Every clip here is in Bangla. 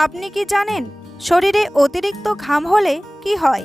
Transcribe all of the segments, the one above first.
আপনি কি জানেন শরীরে অতিরিক্ত ঘাম হলে কি হয়?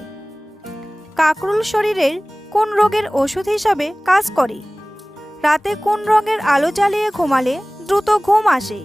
কাকরুল শরীরের কোন রোগের ওষুধ হিসাবে কাজ করে? রাতে কোন রঙের আলো জ্বালিয়ে ঘুমালে দ্রুত ঘুম আসে?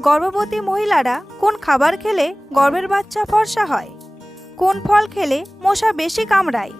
গর্ভবতী মহিলারা কোন খাবার খেলে গর্ভের বাচ্চা ফর্সা হয়? কোন ফল খেলে মশা বেশি কামড়ায়?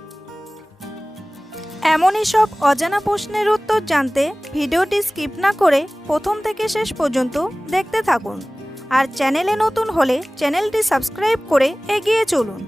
এমনই সব অজানা প্রশ্নের উত্তর জানতে ভিডিওটি স্কিপ না করে প্রথম থেকে শেষ পর্যন্ত দেখতে থাকুন। আর চ্যানেলে নতুন হলে চ্যানেলটি সাবস্ক্রাইব করে এগিয়ে চলুন।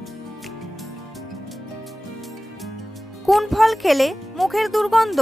কোন ফল খেলে মুখের দুর্গন্ধ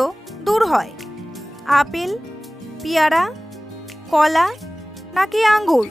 দূর হয়? আপেল, পেয়ারা, কলা নাকি আঙ্গুর?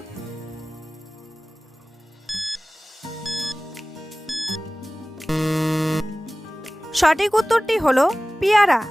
সঠিক উত্তরটি হলো পেয়ারা।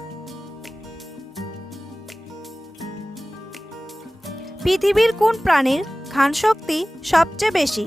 পৃথিবীর কোন প্রাণীর ঘ্রাণ শক্তি সবচেয়ে বেশি।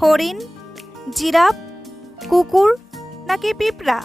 হরিণ, জিরাফ, কুকুর নাকি পিঁপড়া?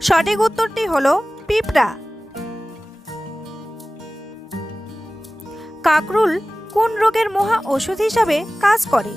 সঠিক উত্তরটি হলো পিঁপড়া। কাকরুল কোন রোগের মহা ওষুধ হিসাবে কাজ করে?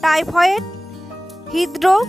টাইফয়েড, হৃদরোগ,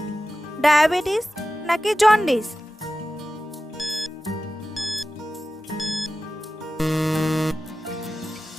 ডায়াবেটিস নাকি জন্ডিস?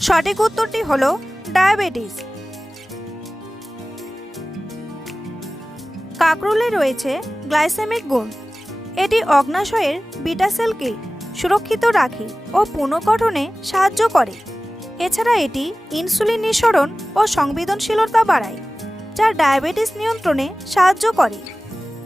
সঠিক উত্তরটি হল ডায়াবেটিস। কাকরুলে রয়েছে গ্লাইসেমিক গুণ। এটি অগ্নাশয়ের বিটা সেলকে সুরক্ষিত রাখে ও পুনর্গঠনে সাহায্য করে। এছাড়া এটি ইনসুলিন নিঃসরণ ও সংবেদনশীলতা বাড়ায়, যা ডায়াবেটিস নিয়ন্ত্রণে সাহায্য করে।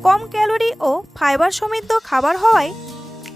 কম ক্যালোরি ও ফাইবার সমৃদ্ধ খাবার হওয়ায়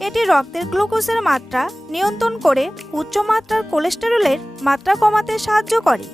এটি রক্তের গ্লুকোজের মাত্রা নিয়ন্ত্রণ করে উচ্চ মাত্রার কোলেস্টেরলের মাত্রা কমাতে সাহায্য করে।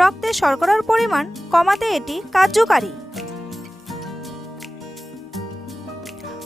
রক্তে শর্করার পরিমাণ কমাতে এটি কার্যকারী।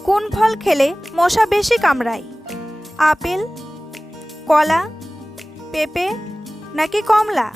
কোন ফল খেলে মশা বেশি কামড়ায়? আপেল, কলা, পেঁপে নাকি কমলা?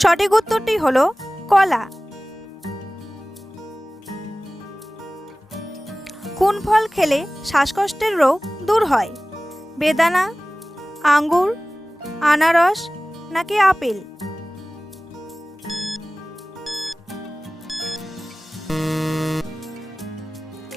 সঠিক উত্তরটি হলো কলা। কোন ফল খেলে শ্বাসকষ্টের রোগ দূর হয়। বেদানা, আঙ্গুর, আনারস নাকি আপেল?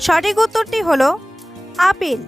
সঠিক উত্তরটি হলো আপেল।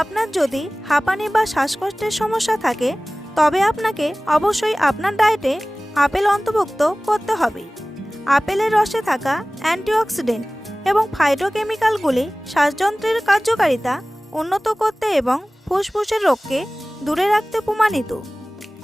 আপনার যদি হাঁপানি বা শ্বাসকষ্টের সমস্যা থাকে, তবে আপনাকে অবশ্যই আপনার ডায়েটে আপেল অন্তর্ভুক্ত করতে হবে। আপেলের রসে থাকা অ্যান্টিঅক্সিডেন্ট এবং ফাইটোকেমিক্যালগুলি শ্বাসযন্ত্রের কার্যকারিতা উন্নত করতে এবং ফুসফুসের রোগকে দূরে রাখতে প্রমাণিত।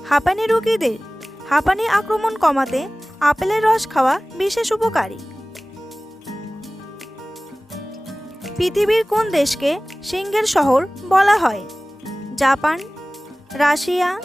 হাঁপানি রোগীদের হাঁপানি আক্রমণ কমাতে আপেলের রস খাওয়া বিশেষ উপকারী। পৃথিবীর কোন দেশকে সিংহের শহর বলা হয়? জাপান, রাশিয়া,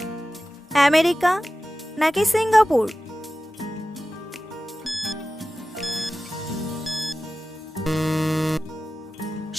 আমেরিকা নাকি সিঙ্গাপুর?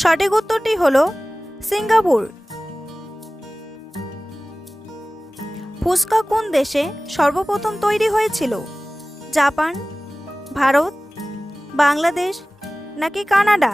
সঠিক উত্তরটি হলো সিঙ্গাপুর। ফুচকা কোন দেশে সর্বপ্রথম তৈরি হয়েছিল? জাপান, ভারত, বাংলাদেশ নাকি কানাডা?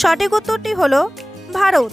সঠিক উত্তরটি হলো ভারত।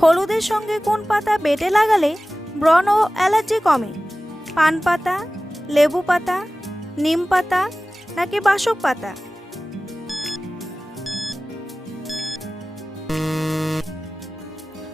হলুদের সঙ্গে কোন পাতা বেটে লাগালে ব্রণ ও অ্যালার্জি কমে। পান পাতা, লেবু পাতা, নিম পাতা নাকি বাসক পাতা?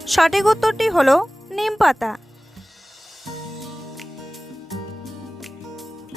সঠিক উত্তরটি হলো নিম পাতা।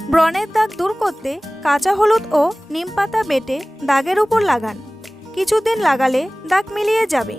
ব্রণের দাগ দূর করতে কাঁচা হলুদ ও নিম পাতা বেটে দাগের উপর লাগান। কিছুদিন লাগালে দাগ মিলিয়ে যাবে।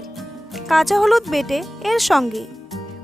কাঁচা হলুদ বেটে এর সঙ্গে।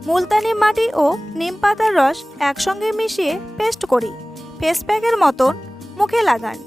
মুলতানি মাটি ও নিম পাতার রস একসঙ্গে মিশিয়ে পেস্ট করি। ফেস প্যাকের মতন মুখে লাগান।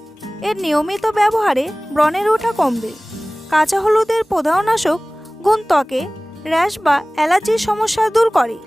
এর নিয়মিত ব্যবহারে ব্রণের ওঠা কমবে। কাঁচা হলুদের প্রধানাশক গুণ ত্বকে র্যাশ বা অ্যালার্জির সমস্যা দূর করে।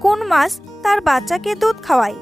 কোন মাছ তার বাচ্চাকে দুধ খাওয়ায়?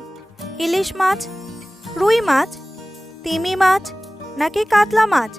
ইলিশ মাছ, রুই মাছ, তিমি মাছ নাকি কাতলা মাছ?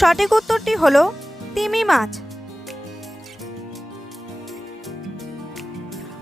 সঠিক উত্তরটি হলো তিমি মাছ।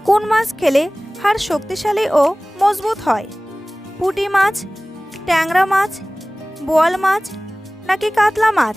কোন মাছ খেলে হাড় শক্তিশালী ও মজবুত হয়? পুঁটি মাছ, ট্যাংরা মাছ, বোয়াল মাছ নাকি কাতলা মাছ?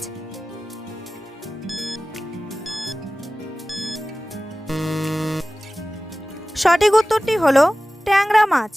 সঠিক উত্তরটি হলো ট্যাংরা মাছ।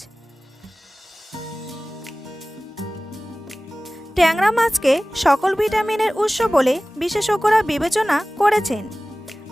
ট্যাংরা মাছকে সকল ভিটামিনের উৎস বলে বিশেষজ্ঞরা বিবেচনা করেছেন।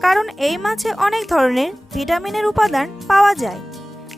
কারণ এই মাছে অনেক ধরনের ভিটামিনের উপাদান পাওয়া যায়।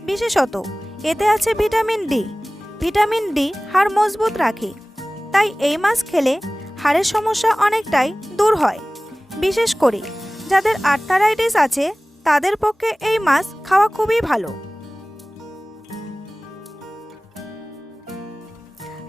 বিশেষত, এতে আছে ভিটামিন ডি। ভিটামিন ডি হাড় মজবুত রাখে। তাই এই মাছ খেলে হাড়ের সমস্যা অনেকটাই দূর হয়। বিশেষ করে, যাদের আর্থারাইটিস আছে, তাদের পক্ষে এই মাছ খাওয়া খুবই ভালো।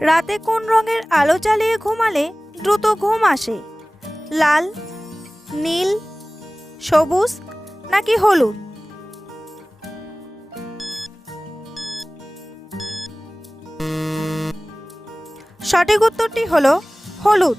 রাতে কোন রঙের আলো জ্বালিয়ে ঘুমালে দ্রুত ঘুম আসে? লাল, নীল, সবুজ নাকি হলুদ? সঠিক উত্তরটি হলো হলুদ।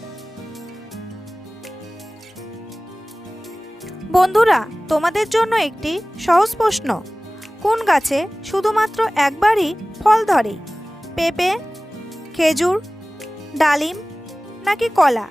বন্ধুরা, তোমাদের জন্য একটি সহজ প্রশ্ন। কোন গাছে শুধুমাত্র একবারই ফল ধরে? পেঁপে খেজুর, ডালিম নাকি কলা?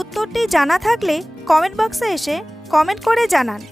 উত্তরটি জানা থাকলে কমেন্ট বক্সে এসে কমেন্ট করে জানান।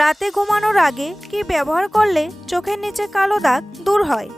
রাতে ঘুমানোর আগে কি ব্যবহার করলে চোখের নিচে কালো দাগ দূর হয়?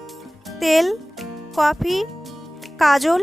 তেল, কফি, কাজল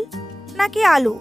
নাকি আলু?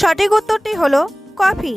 সঠিক উত্তরটি হলো কফি।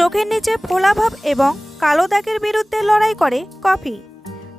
চোখের নিচে ফোলাভাব এবং কালো দাগের বিরুদ্ধে লড়াই করে কফি।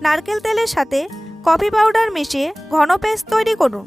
নারকেল তেলের সাথে কফি পাউডার মিশিয়ে ঘন পেস্ট তৈরি করুন।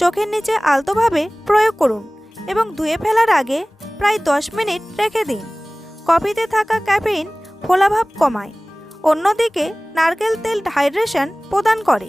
চোখের নিচে আলতোভাবে প্রয়োগ করুন এবং ধুয়ে ফেলার আগে প্রায় দশ মিনিট রেখে দিন। কফিতে থাকা ক্যাফেইন ফোলাভাব কমায়। অন্যদিকে নারকেল তেল হাইড্রেশন প্রদান করে।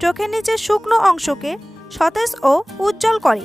চোখের নিচে শুকনো অংশকে সতেজ ও উজ্জ্বল করে।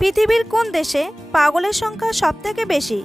পৃথিবীর কোন দেশে পাগলের সংখ্যা সবথেকে বেশি?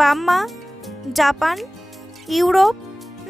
বাম্মা, জাপান, ইউরোপ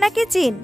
নাকি চীন?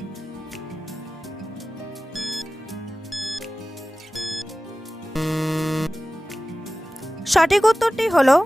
সঠিক উত্তরটি হলো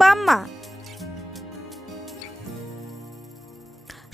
বাম্মা।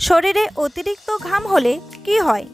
শরীরে অতিরিক্ত ঘাম হলে কি হয়?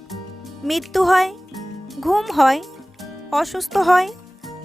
মৃত্যু হয়, ঘুম হয়, অসুস্থ হয়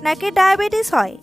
নাকি ডায়াবেটিস হয়?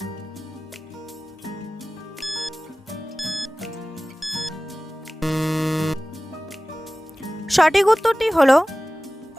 সঠিক উত্তরটি হল,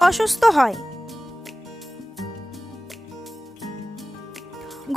অসুস্থ হয়।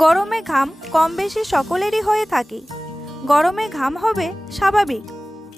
গরমে ঘাম কম বেশি সকলেরই হয়ে থাকে। গরমে ঘাম হবে স্বাভাবিক,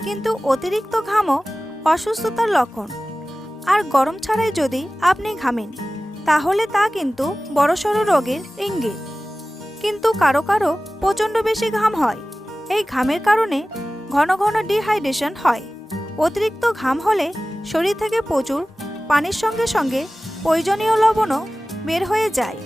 কিন্তু অতিরিক্ত ঘামও অসুস্থতার লক্ষণ। আর গরম ছাড়াই যদি আপনি ঘামেন, তাহলে তা কিন্তু বড়সড় রোগের ইঙ্গিত। কিন্তু কারও কারও প্রচণ্ড বেশি ঘাম হয়। এই ঘামের কারণে ঘন ঘন ডিহাইড্রেশন হয়। অতিরিক্ত ঘাম হলে শরীর থেকে প্রচুর, পানির সঙ্গে সঙ্গে প্রয়োজনীয় লবণও বের হয়ে যায়।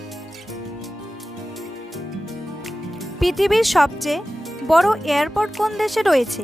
পৃথিবীর সবচেয়ে বড় এয়ারপোর্ট কোন দেশে রয়েছে?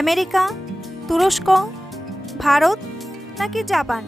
আমেরিকা, তুরস্ক, ভারত নাকি জাপান?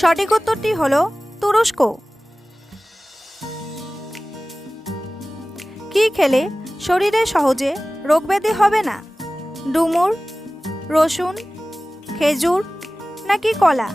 সঠিক উত্তরটি হলো তুরস্ক। খেলে শরীরে সহজে রোগব্যাধি হবে না। ডুমুর, রসুন, খেজুর নাকি কলা?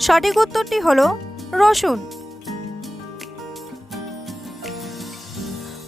সঠিক উত্তরটি হল রসুন।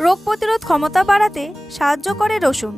রোগ প্রতিরোধ ক্ষমতা বাড়াতে সাহায্য করে রসুন।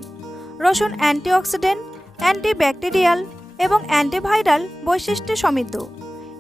রসুন অ্যান্টিঅক্সিডেন্ট, অ্যান্টিব্যাকটেরিয়াল এবং অ্যান্টিভাইরাল বৈশিষ্ট্যে সমৃদ্ধ।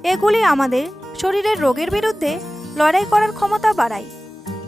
এগুলি আমাদের শরীরের রোগের বিরুদ্ধে লড়াই করার ক্ষমতা বাড়ায়।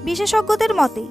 বিশেষজ্ঞদের মতে,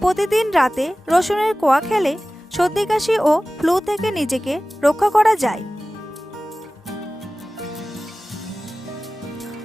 প্রতিদিন রাতে রসুনের কোয়া খেলে সর্দি কাশি ও ফ্লু থেকে নিজেকে রক্ষা করা যায়।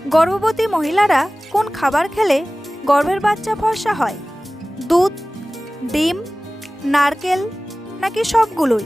গর্ভবতী মহিলারা কোন খাবার খেলে গর্ভের বাচ্চা ফর্সা হয়? দুধ, ডিম, নারকেল, নাকি সবগুলোই?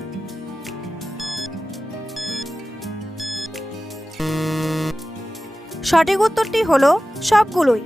সঠিক উত্তরটি হলো সবগুলোই।